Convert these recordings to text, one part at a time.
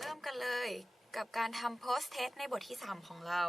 เริ่มกันเลยกับการทำ post test ในบทที่ 3 ของเรา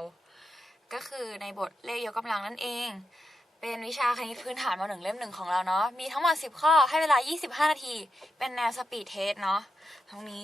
ก็คือในบทเลขยกกำลังนั่นเอง เป็นวิชาคณิตพื้นฐานมาหนึ่งเล่มหนึ่งของเราเนาะ มีทั้งหมด 10 ข้อให้เวลา 25 นาที เป็นแนว speed test เนาะทั้งนี้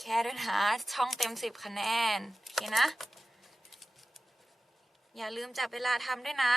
แค่ด้วยนะช่องเต็ม 10 คะแนน โอเคนะ อย่าลืมจับเวลาทำด้วยนะ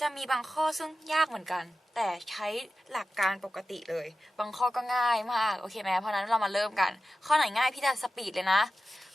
จะมีบางข้อซึ่งยากเหมือนกัน แต่ใช้หลักการปกติเลย บางข้อก็ง่ายมากโอเคไหมเพราะนั้นเรามาเริ่มกัน ข้อไหนง่ายพี่จะสปีดเลยนะ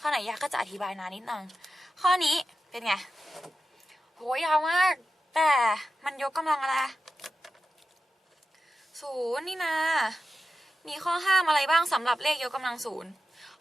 ข้อไหนยากก็จะอธิบายนานนิดนึงข้อนี้เป็นไงโหยาวมาก แต่มันยกกำลังอะไรศูนย์นี่นะมีข้อห้ามอะไรบ้างสำหรับเลขยกกำลังศูนย์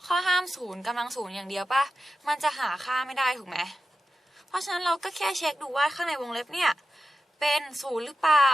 ข้อห้ามศูนย์กำลังศูนย์อย่างเดียวปะมันจะหาค่าไม่ได้ถูกไหมเพราะฉะนั้นเราก็แค่เช็คดูว่าข้างในวงเล็บเนี่ย เป็นศูนย์หรือเปล่า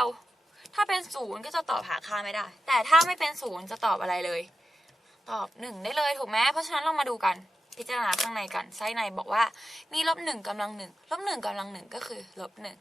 ถ้าเป็นศูนย์ก็จะตอบหาค่าไม่ได้ แต่ถ้าไม่เป็นศูนย์จะตอบอะไรเลย ตอบหนึ่งได้เลยถูกไหมเพราะฉะนั้นเรามาดูกันพิจารณาข้างในกันไส้ในบอกว่ามีลบหนึ่งกำลังหนึ่งลบหนึ่งกำลังหนึ่งก็คือลบหนึ่ง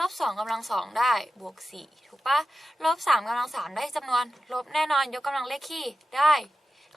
ลบสองกำลังสองได้บวกสี่ถูกปะลบสามกำลังสามได้จำนวน ลบแน่นอนยกกำลังเลขคี่ได้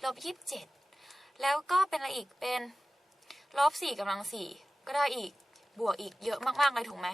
ลบยี่สิบเจ็ดแล้วก็เป็นอะไรอีกเป็นลบสี่กำลังสี่ก็ได้อีกบวกอีกเยอะมากๆเลยถูกไหม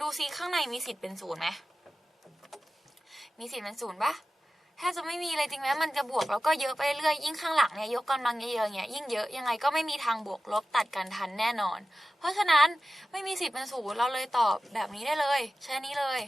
ดูซิข้างในมีสิทธิ์เป็นศูนย์ไหม มีสิทธิ์เป็นศูนย์ปะแทบจะไม่มีเลยจริงไหมมันจะบวกแล้วก็เยอะไปเรื่อยยิ่งข้างหลังเนี่ยยกกำลังเยอะๆเนี่ยยิ่งเยอะยังไงก็ไม่มีทางบวกลบตัดกันทันแน่นอน เพราะฉะนั้นไม่มีสิทธิ์เป็นศูนย์เราเลยตอบแบบนี้ได้เลย ใช่นี้เลย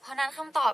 เพราะนั้นคำตอบ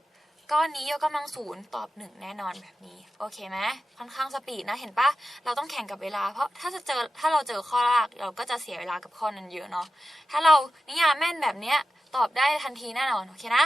ก้อนนี้ยกกำลังศูนย์ตอบหนึ่งแน่นอนแบบนี้โอเคไหมค่อนข้างสปีดนะเห็นปะเราต้องแข่งกับเวลาเพราะถ้าจะเจอถ้าเราเจอข้อแรกเราก็จะเสียเวลากับข้อนั้นเยอะเนาะถ้าเรานิยามแม่นแบบเนี้ยตอบได้ทันทีแน่นอนโอเคนะ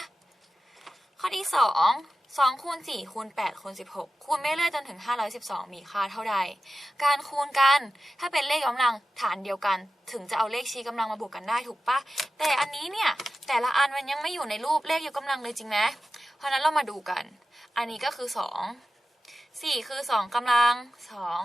ข้อที่สองสองคูณสี่คูณแปดคูณสิบหกคูณไม่เรื่อยจนถึงห้าร้อยสิบสองมีค่าเท่าใด การคูณกัน ถ้าเป็นเลขกำลังฐานเดียวกัน ถึงจะเอาเลขชี้กำลังมาบวกกันได้ถูกปะแต่อันนี้เนี่ย แต่ละอันมันยังไม่อยู่ในรูปเลขยกกำลังเลยจริงไหมเพราะฉะนั้นเรามาดูกัน อันนี้ก็คือสองสี่คือสองกำลังสอง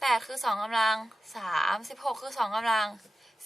แปดคือสองกำลังสามสิบหกคือสองกำลัง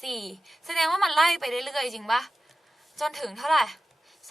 สี่แสดงว่ามันไล่ไปเรื่อยๆจริงปะจนถึงเท่าไหร่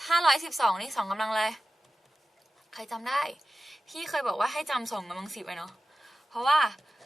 ห้าร้อยสิบสองนี่สองกำลังเลยใครจำได้ พี่เคยบอกว่าให้จำสองกำลังสิบไว้เนาะเพราะว่า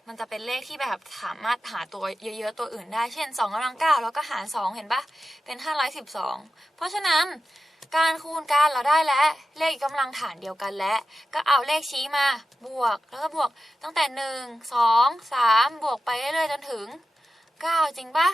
มันจะเป็นเลขที่แบบสามารถหาตัวเยอะๆตัวอื่นได้ เช่นสองกำลังเก้าแล้วก็หารสองเห็นปะเป็นห้าร้อยสิบสองเพราะฉะนั้นการคูณกันเราได้แล้วเลขกำลังฐานเดียวกันแล้วก็เอาเลขชี้มาบวกแล้วก็บวกตั้งแต่หนึ่งสองสามบวกไปเรื่อยๆจนถึงเก้าจริงปะ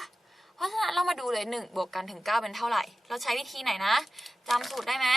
เพราะฉะนั้นเรามาดูเลย 1 บวกกันถึง 9 เป็นเท่าไหร่ เราใช้วิธีไหนนะ จำสูตรได้ไหม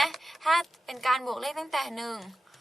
ถ้าเป็นการบวกเลขตั้งแต่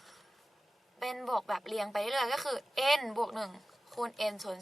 1เป็นบวกแบบเรียงไปเรื่อยก็คือ n บวก1คูณ n ส่วน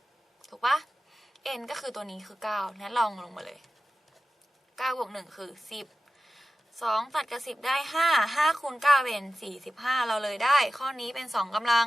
2ถูกปะ n ก็คือตัวนี้คือ9งั้นลองลงมาเลย9บวก1คือ 10 2 ตัดกับ 10 ได้ 5 5คูณ9เป็น 45 เราเลยได้ ข้อนี้เป็น 2กำลัง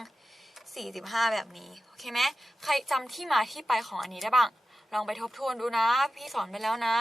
45 แบบนี้ โอเคไหมใครจำที่มาที่ไปของอันนี้ได้บ้าง ลองไปทบทวนดูนะ พี่สอนไปแล้วนะ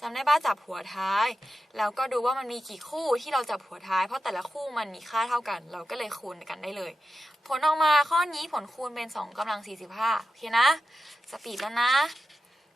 จำได้บ้าจับหัวท้าย แล้วก็ดูว่ามันมีกี่คู่ที่เราจับหัวท้าย เพราะแต่ละคู่มันมีค่าเท่ากัน เราก็เลยคูณกันได้เลย ผลออกมาข้อนี้ผลคูณเป็น 2กำลัง 45 โอเคนะ สปีดแล้วนะ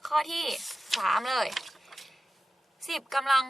ข้อที่ 3 เลย 10กำลัง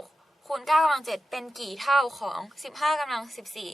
16 คูณ 9กำลัง 7 เป็นกี่เท่าของ 15กำลัง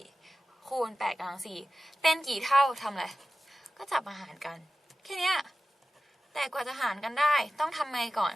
14 คูณ 8กำลัง 4 เป็นกี่เท่าทำอะไรก็จับมาหารกัน แค่เนี้ย แต่กว่าจะหารกันได้ต้องทำไงก่อน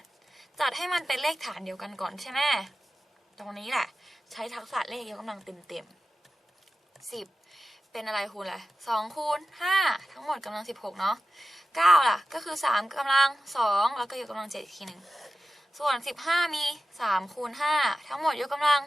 จัดให้มันเป็นเลขฐานเดียวกันก่อนใช่ไหมตรงนี้แหละ ใช้ทักษะเลขยกกำลังเต็มเต็มสิบเป็นอะไรคูณอะไรสองคูณห้าทั้งหมดกำลังสิบหกเนาะเก้าล่ะ ก็คือสามกำลังสองแล้วก็ยกกำลังเจ็ดอีกทีหนึ่งส่วนสิบห้ามีสามคูณห้าทั้งหมดยกกำลัง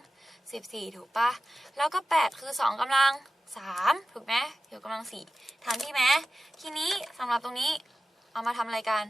สิบสี่ถูกปะแล้วก็แปดคือสองกำลังสามถูกไหมยกกำลังสี่ทันที่ไหมทีนี้สำหรับตรงนี้ เอามาทำอะไรกัน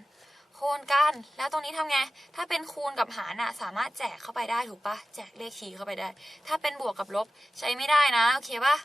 คูณกัน แล้วตรงนี้ทำไง ถ้าเป็นคูณกับหารน่ะสามารถแจกเข้าไปได้ถูกปะแจกเลขคีย์เข้าไปได้ ถ้าเป็นบวกกับลบใช้ไม่ได้นะ โอเคปะ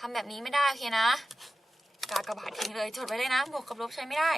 ทำแบบนี้ไม่ได้โอเคนะ กากระบาดทิ้งเลยจดไว้เลยนะ บวกกับลบใช้ไม่ได้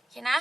โอเคนะ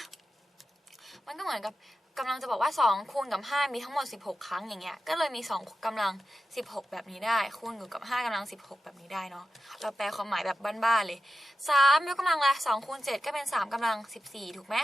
มันก็เหมือนกับ กำลังจะบอกว่า2คูณกับ5มีทั้งหมด 16 ครั้งอย่างเงี้ยก็เลยมี 2กำลัง 16 แบบนี้ได้ คูณอยู่กับ 5กำลัง 16 แบบนี้ได้เนาะเราแปลความหมายแบบบ้านๆเลย3ยกกำลังละ2คูณ7ก็เป็น 3กำลัง 14 ถูกไหม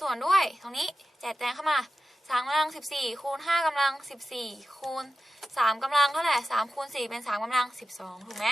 ส่วนด้วยตรงนี้แจกแจงเข้ามา 3กำลัง 14 คูณ 5กำลัง 14 คูณ 3กำลังเท่าไหร่3คูณ4เป็น 3กำลัง 12 ถูกไหม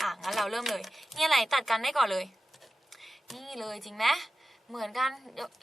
อะงั้นเราเริ่มเลยนี่อะไรตัดกันได้ก่อนเลย นี่เลยจริงไหม เหมือนกัน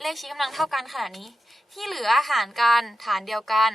เลขชี้กำลังเท่ากันขนาดนี้ ที่เหลือหารกันฐานเดียวกัน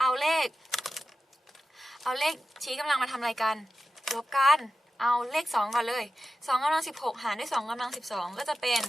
เอาเลข เอาเลขชี้กำลังมาทำอะไรกันลบกัน เอาเลขสองก่อนเลยสองกำลังสิบหกหารด้วยสองกำลังสิบสองก็จะเป็น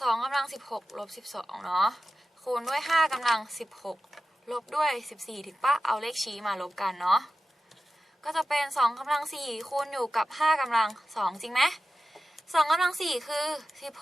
สองกำลังสิบหกลบสิบสองเนาะคูณด้วยห้ากำลังสิบหกลบด้วยสิบสี่ถึงปะเอาเลขชี้มาลบกันเนาะก็จะเป็นสองกำลังสี่คูณอยู่กับห้ากำลังสองจริงไหมสองกำลังสี่คือสิบ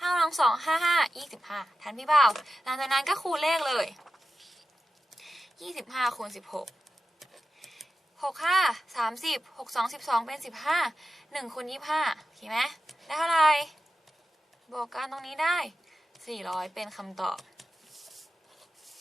ห้าลังสองห้าห้ายี่สิบห้าทันพี่เปล่าหลังจากนั้นก็คูณเลขเลยยี่สิบห้าคูณสิบหกหกห้าสามสิบหกสองสิบสองเป็นสิบห้าหนึ่งคูณยี่ห้าโอเคไหมได้เท่าไหร่บวกกันตรงนี้ได้สี่ร้อยเป็นคำตอบ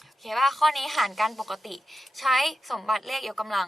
โอเคป่ะข้อนี้หารกันปกติ ใช้สมบัติเลขยกกำลัง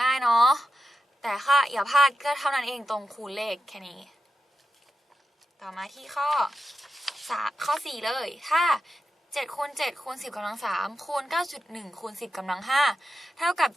ง่ายเนาะแต่ค่าอย่าพลาดก็เท่านั้นเองตรงคูณเลขแค่นี้ ต่อมาที่ข้อสาข้อ4เลย ถ้า7คูณ7คูณ10กำลัง3คูณ9.1คูณ10กำลัง5เท่ากับ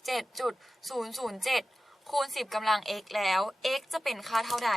7.007คูณ10กำลัง x แล้ว x จะเป็นค่าเท่าใด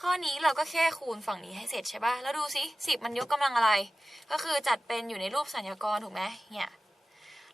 ข้อนี้เราก็แค่คูณฝั่งนี้ให้เสร็จใช่ป่ะ แล้วดูสิ10มันยกกำลังอะไร ก็คือจัดเป็นอยู่ในรูปสัญญากรถูกไหมเนี่ย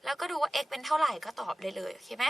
แล้วก็ดูว่า x เป็นเท่าไหร่ก็ตอบได้เลยโอเคไหม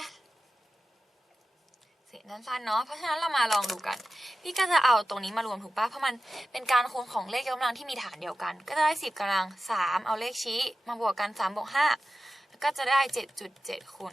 เสียงสั้นๆเนาะ เพราะฉะนั้นเรามาลองดูกัน พี่ก็จะเอาตรงนี้มารวมถูกปะเพราะมันเป็นการคูณของเลขยกกำลังที่มีฐานเดียวกัน ก็จะได้ 10กำลัง 3 เอาเลขชี้ มาบวกกัน3บวก5แล้วก็จะได้ 7.7คูณ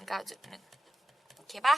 9.1 โอเคปะ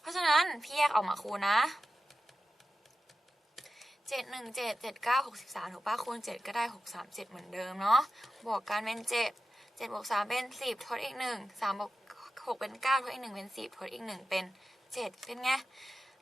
เพราะฉะนั้นพี่แยกออกมาคูณนะเจ็ดหนึ่งเจ็ดเจ็ดเก้าหกสิบสามถูกปะคูณเจ็ดก็ได้หกสามเจ็ดเหมือนเดิมเนาะ บวกกันเป็นเจ็ดเจ็ดบวกสามเป็นสิบทดอีกหนึ่งสามบวกหกเป็นเก้าทดอีกหนึ่งเป็นสิบทดอีกหนึ่งเป็น เจ็ดเป็นไง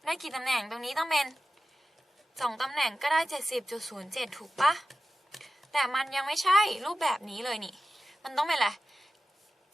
ได้กี่ตำแหน่งตรงนี้ต้องเป็นสองตำแหน่งก็ได้เจ็ดสิบจุดศูนย์เจ็ดถูกปะแต่มันยังไม่ใช่รูปแบบนี้เลยนี่ มันต้องเป็นอะไร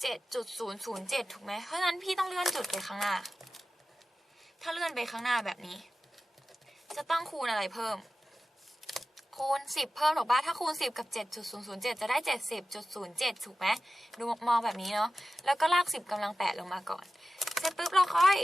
เจ็ดจุดศูนย์ศูนย์เจ็ดถูกไหมเพราะฉะนั้นพี่ต้องเลื่อนจุดไปข้างหน้า ถ้าเลื่อนไปข้างหน้าแบบนี้ จะต้องคูณอะไรเพิ่ม คูณ10เพิ่มถูกปะถ้าคูณ10กับ7.007จะได้70.07ถูกไหมดูมองแบบนี้เนาะ แล้วก็ลาก10กำลัง8ลงมาก่อน เสร็จปุ๊บเราค่อย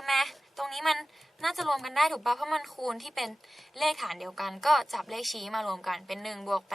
ทำไมตรงนี้มันน่าจะรวมกันได้ถูกปะเพราะมันคูณที่เป็นเลขฐานเดียวกัน ก็จับเลขชี้มารวมกันเป็น1บวก8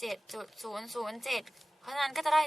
7.007 เพราะฉะนั้นก็จะได้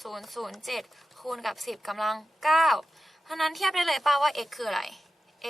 7.007 คูณกับ 10กำลัง 9 เพราะนั้นเทียบได้เลยป่าว่า x คืออะไร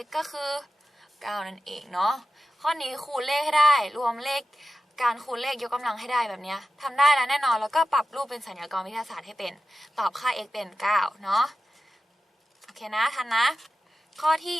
x ก็คือ 9 นั่นเองเนาะข้อนี้คูณเลขให้ได้ รวมเลขการคูณเลขยกกำลังให้ได้แบบนี้ทำได้แล้วแน่นอนแล้วก็ปรับรูปเป็นสัญญากรวิทยาศาสตร์ให้เป็น ตอบค่า x เป็น 9 เนาะ เคนะทันนะ ข้อที่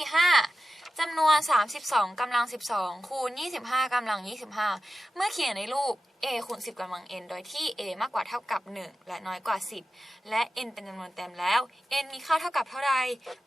5จำนวน 32กำลัง 12 คูณ 25กำลัง 25 เมื่อเขียนในรูป a คูณ 10กำลัง n โดยที่ a มากกว่าเท่ากับ 1 และน้อยกว่า 10 และ n เป็นจำนวนเต็มแล้ว n มีค่าเท่ากับเท่าใด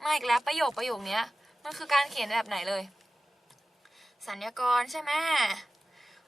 มาอีกแล้วประโยคประโยคนี้มันคือการเขียนแบบไหนเลย สัญญากรใช่ไหม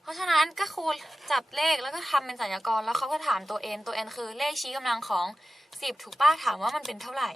เพราะฉะนั้นก็คูณจับเลขแล้วก็ทำเป็นสัญญากร แล้วเขาก็ถามตัว n ตัว n คือเลขชี้กำลังของ 10 ถูกป้าถามว่ามันเป็นเท่าไหร่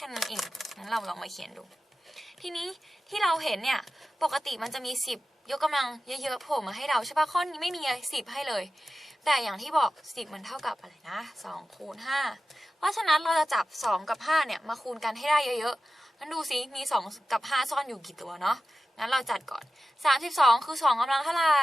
แค่นั้นเองงั้นเราลองมาเขียนดู ทีนี้ที่เราเห็นเนี่ยปกติมันจะมี 10 ยกกำลังเยอะๆโผล่มาให้เราใช่ปะข้อนี้ไม่มีสิบให้เลย แต่อย่างที่บอก 10 มันเท่ากับอะไรนะ2คูณ5เพราะฉะนั้นเราจะจับ 2 กับ5เนี่ยมาคูณกันให้ได้เยอะๆงั้นดูสิมี 2 กับ 5 ซ่อนอยู่กี่ตัวเนาะงั้นเราจัดก่อน 32 คือ 2กำลังเท่าไหร่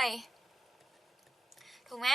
ถูกไหม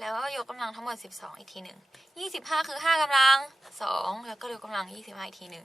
แล้วก็ยกกำลังทั้งหมด 12 อีกทีหนึ่ง25 คือ 5กำลัง 2 แล้วก็ยกกำลัง 25 อีกทีหนึ่ง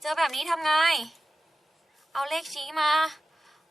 เจอแบบนี้ทำไง เอาเลขชี้มา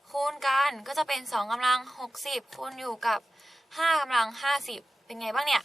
คูณกันก็จะเป็น 2กำลัง 60 คูณอยู่กับ 5กำลัง 50 เป็นไงบ้างเนี่ย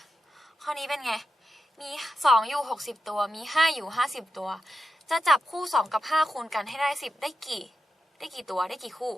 ข้อนี้เป็นไง มี 2 อยู่ 60 ตัว มี 5 อยู่ 50 ตัว จะจับคู่ 2 กับ 5 คูณกันให้ได้ 10 ได้กี่ ได้กี่ตัว ได้กี่คู่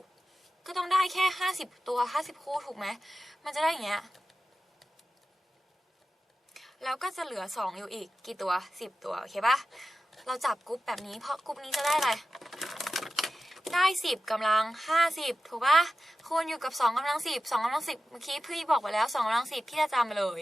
ก็ต้องได้แค่ 50 ตัว 50 คู่ถูกไหม มันจะได้อย่างเงี้ย แล้วก็จะเหลือ 2 อยู่อีก กี่ตัว 10 ตัว โอเคปะเราจับกรุ๊ปแบบนี้ เพราะกรุ๊ปนี้จะได้อะไร ได้ 10กำลัง 50 ถูกปะคูณอยู่กับ 2กำลัง 10 2กำลัง 10 เมื่อกี้พี่บอกไปแล้ว 2กำลัง 10 พี่จะจำไปเลย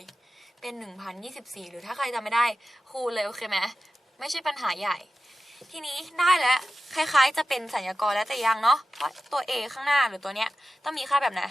เป็น 1,024 หรือถ้าใครจำไม่ได้ คูณเลยโอเคไหมไม่ใช่ปัญหาใหญ่ ทีนี้ได้แล้ว คล้ายๆ จะเป็นสัญญากรแล้วแต่ยังเนาะ เพราะตัว A ข้างหน้าหรือตัวเนี้ยต้องมีค่าแบบไหน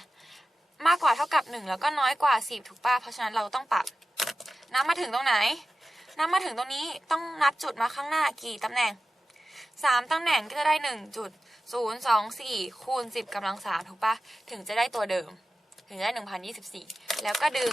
มากกว่าเท่ากับ 1 แล้วก็น้อยกว่า 10 ถูกป่ะ เพราะฉะนั้นเราต้องปรับ มาถึงตรงไหน นับมาถึงตรงนี้ต้องนับจุดมาข้างหน้ากี่ตำแหน่ง 3ตำแหน่งก็จะได้ 1 จุดศูนย์สองสี่คูณสิบกำลังสามถูกปะถึงจะได้ตัวเดิม ถึงจะได้หนึ่งพันยี่สิบสี่แล้วก็ดึง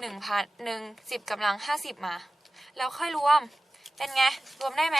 หนึ่งพันหนึ่งสิบกำลังห้าสิบมา แล้วค่อยรวม เป็นไง รวมได้ไหม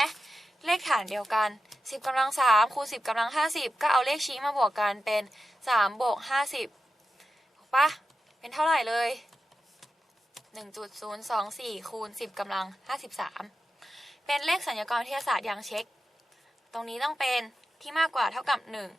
เลขฐานเดียวกันสิบกำลังสามคูณสิบกำลังห้าสิบก็เอาเลขชี้มาบวกกันเป็นสามบวกห้าสิบถูกปะเป็นเท่าไหร่เลย หนึ่งจุดศูนย์สองสี่คูณสิบกำลังห้าสิบสามเป็นเลขสัญญากรวิทยาศาสตร์อย่างเช็ค ตรงนี้ต้องเป็นที่มากกว่าเท่ากับหนึ่ง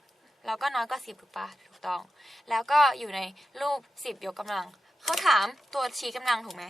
แล้วก็น้อยกว่าสิบถูกปะถูกต้อง แล้วก็อยู่ในรูปสิบยกกำลัง เขาถามตัวชี้กำลังถูกไหม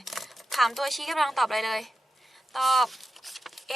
ถามตัวชี้กำลังตอบอะไรเลย ตอบ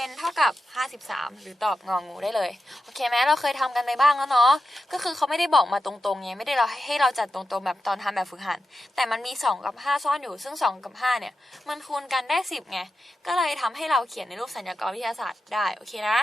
n เท่ากับ 53 หรือตอบงองูได้เลย โอเคไหมเราเคยทำกันไปบ้างแล้วเนาะ ก็คือเขาไม่ได้บอกมาตรงๆไงไม่ได้เราให้เราจัดตรงๆแบบตอนทำแบบฝึกหัด แต่มันมี 2 กับ 5 ซ่อนอยู่ ซึ่ง 2 กับ 5 เนี่ย มันคูณกันได้ 10 ไง ก็เลยทำให้เราเขียนในรูปสัญญากรวิทยาศาสตร์ได้ โอเคนะ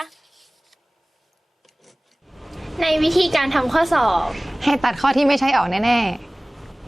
ในวิธีการทำข้อสอบ ให้ตัดข้อที่ไม่ใช่ออกแน่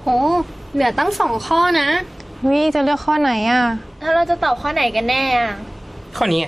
โห เหลือตั้งสองข้อนะๆวิจะเลือกข้อไหนอะ แล้วเราจะตอบข้อไหนกันแน่อะข้อนี้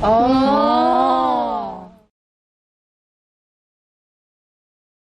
哦。